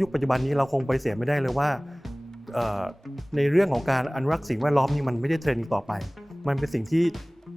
ยุคปัจจุบันนี้เราคงปฏิเสธไม่ได้เลยว่าในเรื่องของการอนุรักษ์สิ่งแวดล้อมนี่มันไม่ได้เทรนด์ต่อไป มันเป็นสิ่งที่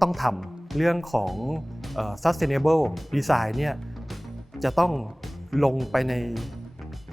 ต้องทำเรื่องของ sustainable design เนี่ยจะต้องลงไปใน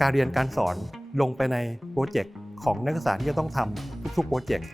การเรียนการสอนลงไปในโปรเจกต์ของนักศึกษาที่จะต้องทำทุกๆโปรเจกต์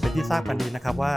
เป็นที่ทราบกันดีนะครับว่า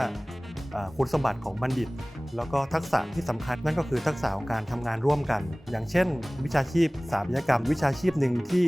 คุณสมบัติของบัณฑิต แล้วก็ทักษะที่สำคัญนั่นก็คือทักษะของการทำงานร่วมกัน อย่างเช่น วิชาชีพสถาปัตยกรรม วิชาชีพหนึ่งที่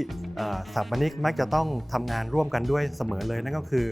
สถาปนิกมักจะต้องทำงานร่วมกันด้วยเสมอเลยนั่นก็คือ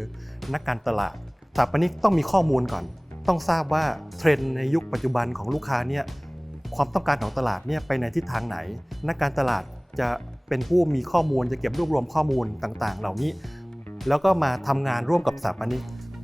นักการตลาดสถาปนิกต้องมีข้อมูลก่อน ต้องทราบว่าเทรนด์ในยุคปัจจุบันของลูกค้าเนี่ยความต้องการของตลาดเนี่ยไปในทิศทางไหน นักการตลาดจะเป็นผู้มีข้อมูลจะเก็บรวบรวมข้อมูลต่างๆ เหล่านี้ แล้วก็มาทำงานร่วมกับสถาปนิก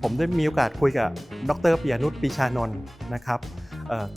ผมได้มีโอกาสคุยกับดรปิยานุชปีชานนท์นะครับ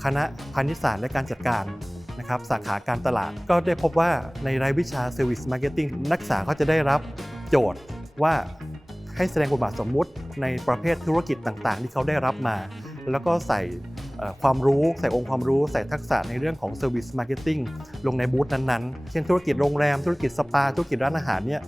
คณะพาณิชยศาสตร์และการจัดการนะครับสาขาการตลาดก็ได้พบว่าในรายวิชา Service Marketing นักศึกษาก็จะได้รับโจทย์ว่าให้แสดงบทบาทสมมุติในประเภทธุรกิจต่างๆ ที่เขาได้รับมา แล้วก็ใส่ความรู้ใส่องค์ความรู้ใส่ทักษะในเรื่องของ Service Marketing ลงในบูธนั้นๆ เช่นธุรกิจโรงแรม ธุรกิจสปา ธุรกิจร้านอาหารเนี่ย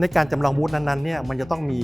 ในการจำลองบูธนั้นๆเนี่ยมันจะต้องมี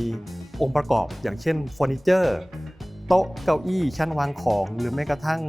องค์ประกอบ อย่างเช่นเฟอร์นิเจอร์โต๊ะเก้าอี้ชั้นวางของ หรือแม้กระทั่ง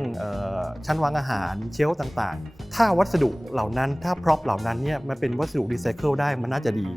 ชั้นวางอาหารเชลฟ์ต่างๆ ถ้าวัสดุเหล่านั้นถ้าพร็อพเหล่านั้นเนี่ยมันเป็นวัสดุรีไซเคิลได้มันน่าจะดี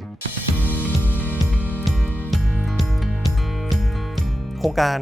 โครงการ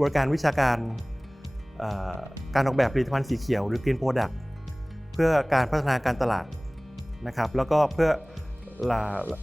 บริการวิชาการการออกแบบผลิตภัณฑ์สีเขียวหรือ Green Product เพื่อการพัฒนาการตลาดนะครับแล้วก็เพื่อ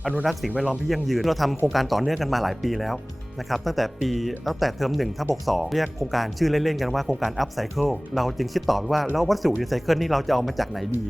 อนุรักษ์สิ่งแวดล้อมที่ยั่งยืน เราทำโครงการต่อเนื่องกันมาหลายปีแล้วนะครับตั้งแต่ปีตั้งแต่เทอม1ทับ62 เรียกโครงการชื่อเล่นๆกันว่าโครงการ Upcycle เราจึงคิดต่อว่าแล้ววัสดุรีไซเคิลนี่เราจะเอามาจากไหนดี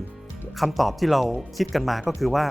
คำตอบที่เราคิดกันมาก็คือว่า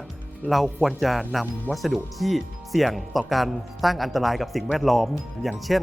เราควรจะนำวัสดุที่เสี่ยงต่อการสร้างอันตรายกับสิ่งแวดล้อม อย่างเช่น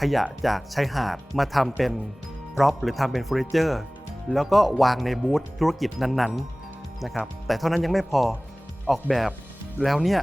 ขยะจากชายหาดมาทำเป็นพร็อพหรือทำเป็นเฟอร์นิเจอร์แล้วก็วางในบูธธุรกิจนั้นๆนะครับแต่เท่านั้นยังไม่พอ ออกแบบแล้วเนี่ย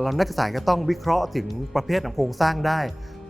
เรานักศึกษาก็ต้องวิเคราะห์ถึงประเภทของโครงสร้างได้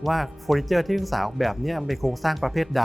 ว่าเฟอร์นิเจอร์ที่นักศึกษาออกแบบเนี่ยเป็นโครงสร้างประเภทใด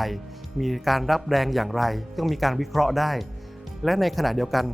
มีการรับแรงอย่างไร ต้องมีการวิเคราะห์ได้ และในขณะเดียวกัน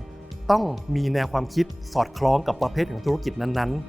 ต้องมีแนวความคิดสอดคล้องกับประเภทของธุรกิจนั้นๆ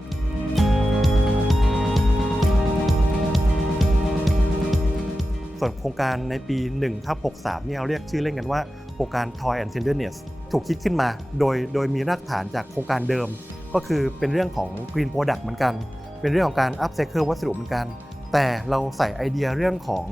ส่วนโครงการในปี1ทับ63เนี่ยเราเรียกชื่อเล่นกันว่าโครงการ Toy and Tenderness ถูกคิดขึ้นมา โดยโดยมีรากฐานจากโครงการเดิม ก็คือเป็นเรื่องของ Green Product เหมือนกัน เป็นเรื่องของการ Upcycle วัสดุเหมือนกัน แต่เราใส่ไอเดียเรื่องของ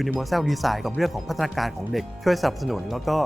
Universal Design กับเรื่องของพัฒนาการของเด็ก ช่วยสนับสนุน แล้วก็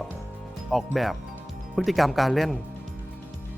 ออกแบบพฤติกรรมการเล่น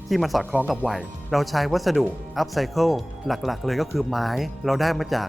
ที่มันสอดคล้องกับวัย เราใช้วัสดุ Upcycle หลักๆ เลยก็คือไม้ เราได้มาจาก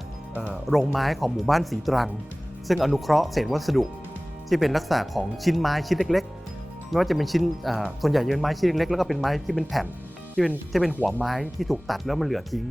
โรงไม้ของหมู่บ้านสีตรัง ซึ่งอนุเคราะห์เศษวัสดุที่เป็นลักษณะของชิ้นไม้ชิ้นเล็กๆ ไม่ว่าจะเป็นชิ้นส่วนใหญ่จะเป็นไม้ชิ้นเล็กแล้วก็เป็นไม้ที่เป็นแผ่นที่เป็นที่เป็นหัวไม้ที่ถูกตัดแล้วมันเหลือทิ้ง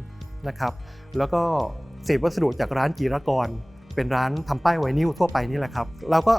นะครับแล้วก็เศษวัสดุจากร้านจีรกร เป็นร้านทำป้ายไวนิลทั่วไปนี่แหละครับเราก็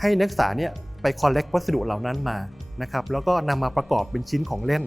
ให้นักศึกษาเนี่ยไปคอลเลกวัสดุเหล่านั้นมานะครับแล้วก็นำมาประกอบเป็นชิ้นของเล่น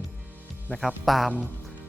นะครับตาม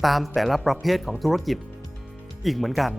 ตามแต่ละประเภทของธุรกิจอีกเหมือนกัน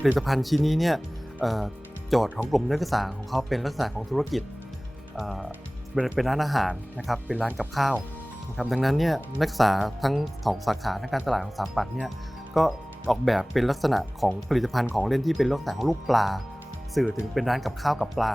ผลิตภัณฑ์ชิ้นนี้เนี่ยเอ่อโจทย์ของกลุ่มนักศึกษาของเขาเป็นลักษณะของธุรกิจ เป็นเป็นร้านอาหารนะครับเป็นร้านกับข้าวนะครับดังนั้นเนี่ยนักศึกษาทั้งของสาขาทางการตลาดของสถาปัตย์เนี่ยก็ออกแบบเป็นลักษณะของผลิตภัณฑ์ของเล่นที่เป็นลักษณะของลูกปลา สื่อถึงเป็นร้านกับข้าวกับปลา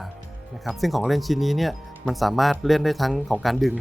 นะครับซึ่งของเล่นชิ้นนี้เนี่ยมันสามารถเล่นได้ทั้งของการดึง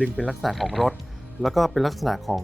ดึงเป็นลักษณะของรถ แล้วก็เป็นลักษณะของ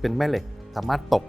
เป็นแม่เหล็ก สามารถตก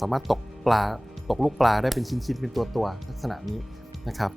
สามารถตกปลาตกลูกปลาได้เป็นชิ้นๆเป็นตัวตัวๆลักษณะนี้นะครับ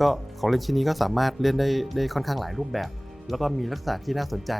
ก็ของเล่นชิ้นนี้ก็สามารถเล่นได้ได้ค่อนข้างหลายรูปแบบ แล้วก็มีลักษณะที่น่าสนใจ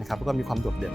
นะครับแล้วก็มีความโดดเด่น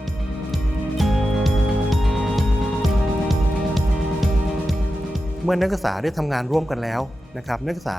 เมื่อนักศึกษาได้ทำงานร่วมกันแล้วนะครับนักศึกษา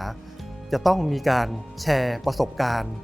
จะต้องมีการแชร์ประสบการณ์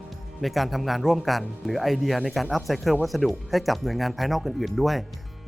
ในการทำงานร่วมกัน หรือไอเดียในการอัพไซเคิลวัสดุให้กับหน่วยงานภายนอกอื่นๆด้วย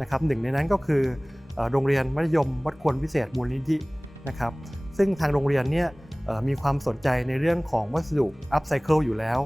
นะครับหนึ่งในนั้นก็คือโรงเรียนมัธยมวัดควรวิเศษมูลนิธินะครับซึ่งทางโรงเรียนเนี่ย มีความสนใจในเรื่องของวัสดุอัพไซเคิลอยู่แล้ว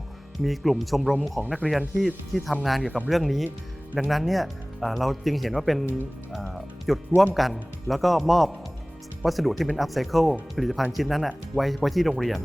มีกลุ่มชมรมของนักเรียนที่ที่ทำงานเกี่ยวกับเรื่องนี้ ดังนั้นเนี่ยเราจึงเห็นว่าเป็นจุดร่วมกัน แล้วก็มอบวัสดุที่เป็นอัพไซเคิลผลิตภัณฑ์ชิ้นนั้นอะไว้ไว้ที่โรงเรียน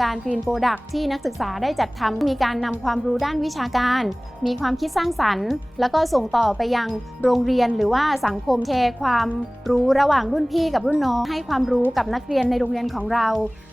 การ Green Product ที่นักศึกษาได้จัดทำมีการนำความรู้ด้านวิชาการ มีความคิดสร้างสรรค์ แล้วก็ส่งต่อไปยังโรงเรียนหรือว่าสังคมแชร์ความรู้ระหว่างรุ่นพี่กับรุ่นน้อง ให้ความรู้กับนักเรียนในโรงเรียนของเรา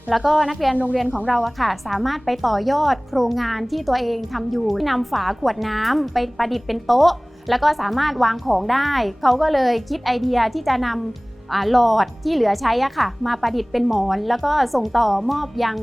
แล้วก็นักเรียนโรงเรียนของเราอะค่ะ สามารถไปต่อยอดโครงงานที่ตัวเองทำอยู่นำฝาขวดน้ำไปประดิษฐ์เป็นโต๊ะ แล้วก็สามารถวางของได้ เขาก็เลยคิดไอเดียที่จะนำอาหลอดที่เหลือใช้อะค่ะ มาประดิษฐ์เป็นหมอน แล้วก็ส่งต่อมอบยัง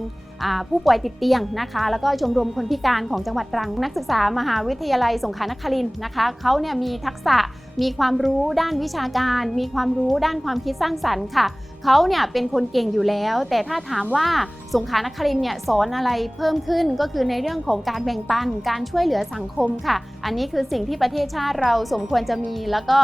ผู้ป่วยติดเตียงนะคะ แล้วก็ชมรมคนพิการของจังหวัดตรัง นักศึกษามหาวิทยาลัยสงขลานครินนะคะเขาเนี่ยมีทักษะมีความรู้ด้านวิชาการ มีความรู้ด้านความคิดสร้างสรรค์ค่ะเขาเนี่ยเป็นคนเก่งอยู่แล้ว แต่ถ้าถามว่าสงขานครินเนี่ยสอนอะไรเพิ่มขึ้นก็คือในเรื่องของการแบ่งปันการช่วยเหลือสังคมค่ะ อันนี้คือสิ่งที่ประเทศชาติเราสมควรจะมี แล้วก็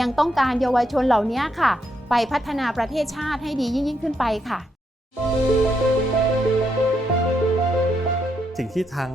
ยังต้องการเยาวชนเหล่านี้ค่ะ ไปพัฒนาประเทศชาติให้ดียิ่งยิ่งขึ้นไปค่ะ สิ่งที่ทาง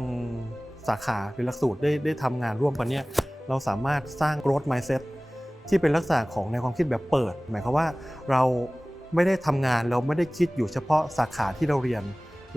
สาขาหรือหลักสูตรได้ได้ทำงานร่วมกันเนี่ยเราสามารถสร้าง growth mindset ที่เป็นลักษณะของในความคิดแบบเปิด หมายความว่าเราไม่ได้ทำงานเราไม่ได้คิดอยู่เฉพาะสาขาที่เราเรียน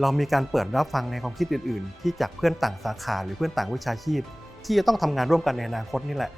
เรามีการเปิดรับฟังในความคิดอื่น ๆ ที่จากเพื่อนต่างสาขาหรือเพื่อนต่างวิชาชีพ ที่จะต้องทำงานร่วมกันในอนาคตนี่แหละ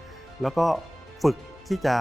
แล้วก็ฝึกที่จะ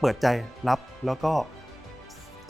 เปิดใจรับแล้วก็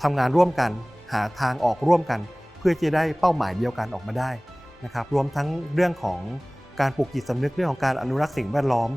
ทำงานร่วมกัน หาทางออกร่วมกัน เพื่อจะได้เป้าหมายเดียวกันออกมาได้นะครับรวมทั้งเรื่องของการปลูกจิตสำนึกเรื่องของการอนุรักษ์สิ่งแวดล้อม